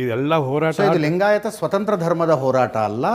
ಇದೆಲ್ಲ ಹೋರಾಟ ಇದು ಲಿಂಗಾಯತ ಸ್ವತಂತ್ರ ಧರ್ಮದ ಹೋರಾಟ ಅಲ್ಲ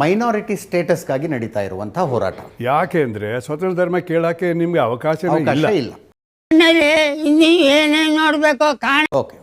ಮೈನಾರಿಟಿ ಸ್ಟೇಟಸ್ಗಾಗಿ ನಡೀತಾ ಇರುವಂತಹ ಹೋರಾಟ. ಯಾಕೆ ಅಂದ್ರೆ ಸ್ವತಂತ್ರ ಧರ್ಮ ಕೇಳಕ್ಕೆ ನಿಮ್ಗೆ ಅವಕಾಶವೇ ಅವಕಾಶ ಇಲ್ಲ. ನೋಡಬೇಕು ಏನೇನ್ ಕಾಣ ಓಕೆ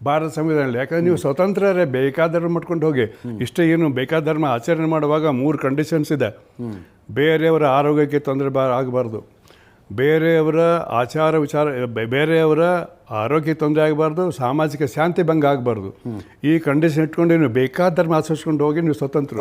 ಭಾರತ ಸಂವಿಧಾನದಲ್ಲಿ ಯಾಕಂದ್ರೆ ನೀವು ಸ್ವತಂತ್ರರೇ ಬೇಕಾದ ಧರ್ಮ ಮಾಡ್ಕೊಂಡು ಹೋಗಿ ಇಷ್ಟೇ ಏನು ಬೇಕಾದ ಧರ್ಮ ಆಚರಣೆ ಮಾಡುವಾಗ ಮೂರು ಕಂಡೀಷನ್ಸ್ ಇದೆ. ಬೇರೆಯವರ ಆರೋಗ್ಯಕ್ಕೆ ತೊಂದರೆ ಬಾ ಆಗಬಾರ್ದು. ಬೇರೆಯವರ ಆಚಾರ ವಿಚಾರ ಬೇರೆಯವರ ಆರೋಗ್ಯ ತೊಂದರೆ ಆಗಬಾರ್ದು ಸಾಮಾಜಿಕ ಶಾಂತಿ ಭಂಗ ಆಗಬಾರ್ದು. ಈ ಕಂಡೀಷನ್ ಇಟ್ಕೊಂಡು ನೀವು ಬೇಕಾದ ಧರ್ಮ ಆಚರಿಸ್ಕೊಂಡು ಹೋಗಿ ನೀವು ಸ್ವತಂತ್ರ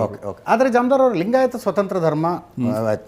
ಆದರೆ ಜಮದಾರ್ ಅವರು ಲಿಂಗಾಯತ ಸ್ವತಂತ್ರ ಧರ್ಮ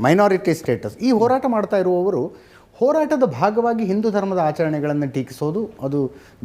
ಮೈನಾರಿಟಿ ಸ್ಟೇಟಸ್ ಈ ಹೋರಾಟ ಮಾಡ್ತಾ ಇರುವವರು ಹೋರಾಟದ ಭಾಗವಾಗಿ ಹಿಂದೂ ಧರ್ಮದ ಆಚರಣೆಗಳನ್ನು ಟೀಕಿಸೋದು ಅದು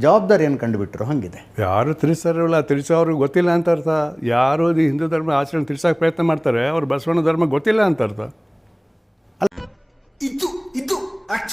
ಜವಾಬ್ದಾರಿಯನ್ನು ಕಂಡುಬಿಟ್ಟರು ಹಂಗಿದೆ. ಯಾರು ತಿಳಿಸಾರಲ್ಲ ತಿಳಿಸೋ ಅವ್ರಿಗೆ ಗೊತ್ತಿಲ್ಲ ಅಂತ ಅರ್ಥ. ಯಾರು ಹಿಂದೂ ಧರ್ಮದ ಆಚರಣೆ ತಿಳಿಸೋಕೆ ಪ್ರಯತ್ನ ಮಾಡ್ತಾರೆ ಅವ್ರು ಬಸವಣ್ಣ ಧರ್ಮ ಗೊತ್ತಿಲ್ಲ ಅಂತ ಅರ್ಥ.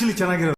ಆಕ್ಚುಲಿ ಚೆನ್ನಾಗಿರೋದು.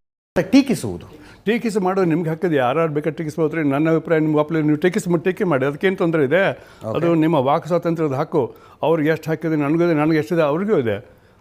ಟೀಕಿಸುವುದು. ಟೀಕಿಸಿ ಮಾಡೋದು ನಿಮ್ಗೆ ಹಾಕಿದ್ದು ಯಾರು ಬೇಕಾದ್ರೆ ಟೀಕಿಸ್ಬೋದು ನನ್ನ ಅಭಿಪ್ರಾಯ ನಿಮ್ಗೆ ಒಪ್ಪಲಿ ನೀವು ಟೀಕಿಸ್ ಟೀಕೆ ಮಾಡಿ ಅದಕ್ಕೇನು ತೊಂದರೆ ಇದೆ? ಅದು ನಿಮ್ಮ ವಾಕ್ ಸ್ವಾತಂತ್ರ್ಯದ ಹಾಕು ಅವ್ರಿಗೆ ಎಷ್ಟು ಹಾಕಿದೆ ನನಗೂ ಇದೆ ನನಗೆ ಎಷ್ಟಿದೆ ಅವ್ರಿಗೂ ಇದೆ.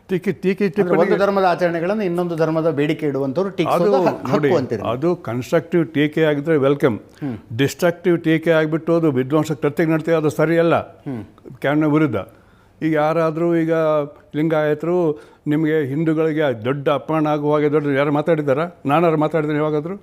ಟೀಕೆ ಟೀಕೆ ಒಂದು ಧರ್ಮದ ಆಚರಣೆಗಳನ್ನು ಇನ್ನೊಂದು ಧರ್ಮದ ಬೇಡಿಕೆ ಇಡುವಂಥವ್ರು ಅದು ನೋಡಿ ಹಕ್ಕು ಅದು ಕನ್ಸ್ಟ್ರಕ್ಟಿವ್ ಟೀಕೆ ಆಗಿದ್ರೆ ವೆಲ್ಕಮ್ ಡಿಸ್ಟ್ರಕ್ಟಿವ್ ಟೀಕೆ ಆಗಿಬಿಟ್ಟು ಅದು ವಿದ್ವಾಂಸಕ್ಕೆ ಕೃತ್ಯ ನಡ್ತೀವಿ ಅದು ಸರಿಯಲ್ಲ. ಕ್ಯಾನ್ನ ವಿರುದ್ಧ. ಈಗ ಯಾರಾದರೂ ಈಗ ಲಿಂಗಾಯತರು ನಿಮಗೆ ಹಿಂದೂಗಳಿಗೆ ದೊಡ್ಡ ಅಪಮಾನ ಆಗುವಾಗೆ ದೊಡ್ಡ ಯಾರು ಮಾತಾಡಿದ್ದಾರಾ? ನಾನಾರು ಮಾತಾಡಿದ್ದೀನಿ ಯಾವಾಗಾದರೂ?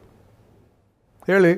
ಹೇಳಿ.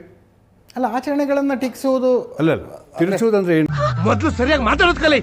ಅಲ್ಲ ಆಚರಣೆಗಳನ್ನು ಟೀಕಿಸುವುದು ಅಲ್ಲ ಅಲ್ಲ. ತಿರುಚುವುದಂದ್ರೆ ಏನು? ಮೊದಲು ಸರಿಯಾಗಿ ಮಾತಾಡೋದು ಕಲಿ.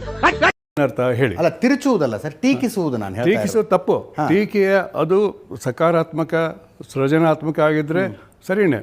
ಅರ್ಥ ಹೇಳಿ. ಅಲ್ಲ ತಿರುಚುವುದಲ್ಲ ಸರ್ ಟೀಕಿಸುವುದು ನಾನು. ಟೀಕಿಸೋದು ತಪ್ಪು. ಟೀಕೆಯ ಅದು ಸಕಾರಾತ್ಮಕ ಸೃಜನಾತ್ಮಕ ಆಗಿದ್ದರೆ ಸರಿನೇ.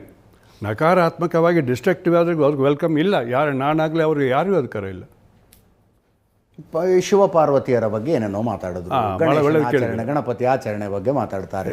ನಕಾರಾತ್ಮಕವಾಗಿ ಡಿಸ್ಟ್ರಕ್ಟಿವ್ ಆದ್ರೆ ಅವ್ರಿಗೆ ವೆಲ್ಕಮ್ ಇಲ್ಲ. ಯಾರು ನಾನಾಗಲಿ ಅವ್ರಿಗೆ ಯಾರಿಗೂ ಅಧಿಕಾರ ಇಲ್ಲ. ಶಿವ ಪಾರ್ವತಿಯರ ಬಗ್ಗೆ ಏನೇನೋ ಮಾತಾಡೋದು. ಆಚರಣೆ ಗಣಪತಿ ಆಚರಣೆ ಬಗ್ಗೆ ಮಾತಾಡ್ತಾರೆ.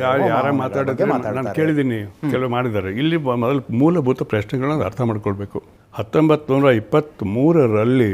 ನಾನು ಕೇಳಿದ್ದೀನಿ. ಕೆಲವು ಮಾಡಿದ್ದಾರೆ. ಇಲ್ಲಿ ಮೊದಲು ಮೂಲಭೂತ ಪ್ರಶ್ನೆಗಳನ್ನು ಅರ್ಥ ಮಾಡ್ಕೊಳ್ಬೇಕು. ಹತ್ತೊಂಬತ್ತು ನೂರ ಇಪ್ಪತ್ತ್ಮೂರರಲ್ಲಿ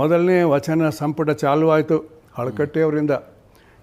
ಮೊದಲನೇ ವಚನ ಸಂಪುಟ ಚಾಲು ಆಯಿತು ಹಳಕಟ್ಟೆಯವರಿಂದ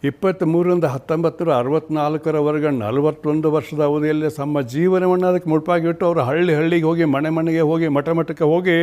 ಇಪ್ಪತ್ತ್ಮೂರರಿಂದ ಮೂರರಿಂದ ಹತ್ತೊಂಬತ್ತರ ಅರವತ್ನಾಲ್ಕರವರೆಗೆ ನಲವತ್ತೊಂದು ವರ್ಷದ ಅವಧಿಯಲ್ಲಿ ತಮ್ಮ ಜೀವನವನ್ನು ಅದಕ್ಕೆ ಮುಡುಪಾಗಿಟ್ಟು ಅವರು ಹಳ್ಳಿ ಹಳ್ಳಿಗೆ ಹೋಗಿ ಮನೆ ಮನೆಗೆ ಹೋಗಿ ಮಠ ಮಠಕ್ಕೆ ಹೋಗಿ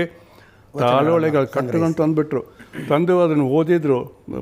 ತಾಲೋಳೆಗಳು ಕಟ್ಟುಗಳನ್ನು ತಂದುಬಿಟ್ರು ತಂದು ಅದನ್ನು ಓದಿದ್ರು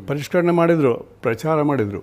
ಪರಿಷ್ಕರಣೆ ಮಾಡಿದರು ಪ್ರಚಾರ ಮಾಡಿದರು.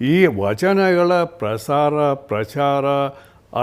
ಈ ವಚನಗಳ ಪ್ರಸಾರ ಪ್ರಚಾರ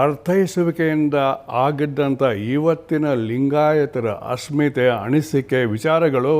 ಅರ್ಥೈಸುವಿಕೆಯಿಂದ ಆಗಿದ್ದಂಥ ಇವತ್ತಿನ ಲಿಂಗಾಯತರ ಅಸ್ಮಿತೆ ಅನಿಸಿಕೆ ವಿಚಾರಗಳು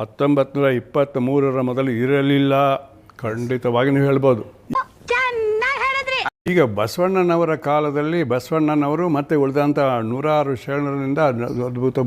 ಹತ್ತೊಂಬತ್ತು ನೂರ ಇಪ್ಪತ್ತ್ಮೂರರ ಮೊದಲು ಇರಲಿಲ್ಲ. ಖಂಡಿತವಾಗಿ ನೀವು ಹೇಳ್ಬೋದು. ಈಗ ಬಸವಣ್ಣನವರ ಕಾಲದಲ್ಲಿ ಬಸವಣ್ಣನವರು ಮತ್ತು ಉಳಿದಂಥ ನೂರಾರು ಶರಣರಿಂದ ಅದ್ಭುತ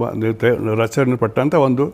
ರಚನೆ ಪಟ್ಟಂಥ ಒಂದು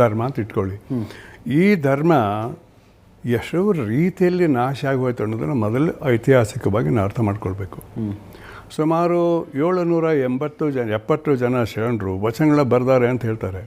ಧರ್ಮ ಅಂತ ಇಟ್ಕೊಳ್ಳಿ. ಈ ಧರ್ಮ ಎಷ್ಟೋ ರೀತಿಯಲ್ಲಿ ನಾಶ ಆಗೋಯ್ತು ಅನ್ನೋದನ್ನು ಮೊದಲು ಐತಿಹಾಸಿಕವಾಗಿ ನಾವು ಅರ್ಥ ಮಾಡ್ಕೊಳ್ಬೇಕು. ಸುಮಾರು ಏಳುನೂರ ಎಂಬತ್ತು ಜನ ಎಪ್ಪತ್ತು ಜನ ಶರಣರು ವಚನಗಳ ಬರ್ದಾರೆ ಅಂತ ಹೇಳ್ತಾರೆ.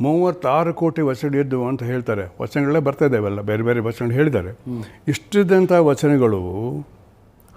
ಮೂವತ್ತಾರು ಕೋಟಿ ವಚನ ಇದ್ದು ಅಂತ ಹೇಳ್ತಾರೆ. ವಚನಗಳೇ ಬರ್ತಾ ಇದ್ದಾವೆಲ್ಲ ಬೇರೆ ಬೇರೆ ವಚನ ಹೇಳಿದ್ದಾರೆ. ಇಷ್ಟಿದ್ದಂಥ ವಚನಗಳು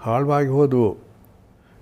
ಹಾಳವಾಗಿ ಹೋದವು.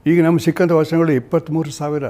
ಈಗ ನಮ್ಗೆ ಸಿಕ್ಕಂಥ ವಚನಗಳು ಇಪ್ಪತ್ತ್ಮೂರು ಸಾವಿರ.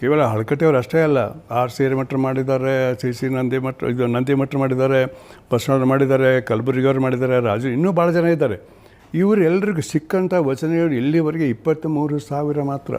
ಕೇವಲ ಹಳಕಟ್ಟೆಯವರು ಅಷ್ಟೇ ಅಲ್ಲ, ಆರ್ ಸಿ ಮಠ ಮಾಡಿದ್ದಾರೆ, ಸಿ ಸಿ ನಂದಿ ಮಠ, ಇದು ನಂದಿ ಮಠ ಮಾಡಿದ್ದಾರೆ ಬಸವಣ್ಣ ಮಾಡಿದ್ದಾರೆ, ಕಲಬುರಗಿಯವರು ಮಾಡಿದ್ದಾರೆ, ರಾಜು ಇನ್ನೂ ಭಾಳ ಜನ ಇದ್ದಾರೆ. ಇವರು ಎಲ್ರಿಗೂ ಸಿಕ್ಕಂಥ ವಚನಗಳು ಇಲ್ಲಿವರೆಗೆ ಇಪ್ಪತ್ತ್ಮೂರು ಸಾವಿರ ಮಾತ್ರ.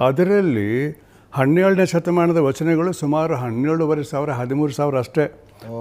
ಅದರಲ್ಲಿ ಹನ್ನೆರಡನೇ ಶತಮಾನದ ವಚನಗಳು ಸುಮಾರು ಹನ್ನೆರಡೂವರೆ ಸಾವಿರ ಹದಿಮೂರು ಸಾವಿರ ಅಷ್ಟೇ.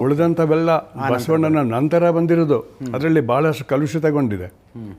ಉಳಿದಂಥವೆಲ್ಲ ಬಸವಣ್ಣನ ನಂತರ ಬಂದಿರೋದು. ಅದರಲ್ಲಿ ಭಾಳಷ್ಟು ಕಲುಷಿತಗೊಂಡಿದೆ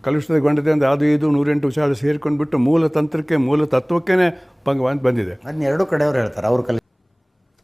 ಕಲುಷಿತಗೊಂಡಿದೆ ಅಂದರೆ ಅದು ಇದು ನೂರೆಂಟು ವಿಚಾರ ಸೇರ್ಕೊಂಡ್ಬಿಟ್ಟು ಮೂಲ ತಂತ್ರಕ್ಕೆ ಮೂಲ ತತ್ವಕ್ಕೇ ಭಂಗವಾಂತ ಬಂದಿದೆ. ಅದನ್ನ ಎರಡು ಕಡೆಯವರು ಹೇಳ್ತಾರೆ. ಅವ್ರು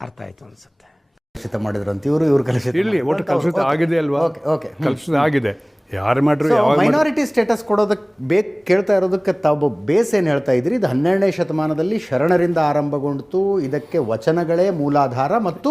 ಅರ್ಥ ಆಯ್ತು ಅನ್ಸುತ್ತೆ. ಕಲುಷಿತ ಮಾಡಿದ್ರಂತ ಇವರು ಇವರು ಕಲುಷಿತ ಇಲ್ಲಿ ಒಟ್ಟು ಕಲುಷಿತ ಆಗಿದೆ ಅಲ್ವಾ? Okay okay. ಕಲುಷಿತ ಆಗಿದೆ. ಯಾರು ಮಾಡ್ರು ಮೈನಾರಿಟಿ ಸ್ಟೇಟಸ್ ಕೊಡೋದಕ್ಕೆ ಬೇಕು ಕೇಳ್ತಾ ಇರೋದಕ್ಕೆ ತಾವು ಬೇಸ್ ಏನು ಹೇಳ್ತಾ ಇದ್ರಿ? ಇದು ಹನ್ನೆರಡನೇ ಶತಮಾನದಲ್ಲಿ ಶರಣರಿಂದ ಆರಂಭಗೊಂಡಿತು. ಇದಕ್ಕೆ ವಚನಗಳೇ ಮೂಲಾಧಾರ ಮತ್ತು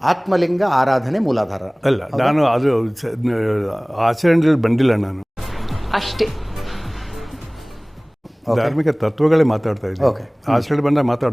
ಆತ್ಮಲಿಂಗ ಆರಾಧನೆ ಮೂಲಾಧಾರ. ಅಲ್ಲ ನಾನು ಅದು ಆಚರಣೆ ಆಚರಣೆಯಲ್ಲಿ ಬಂದಿಲ್ಲ ನಾನು. ಅಷ್ಟೇ. ಧಾರ್ಮಿಕ ತತ್ವಗಳೇ ಮಾತಾಡ್ತಾ ಇದ್ದೆ. ಆಚರಣೆ ಬಂದಾಗ ಮಾತಾಡ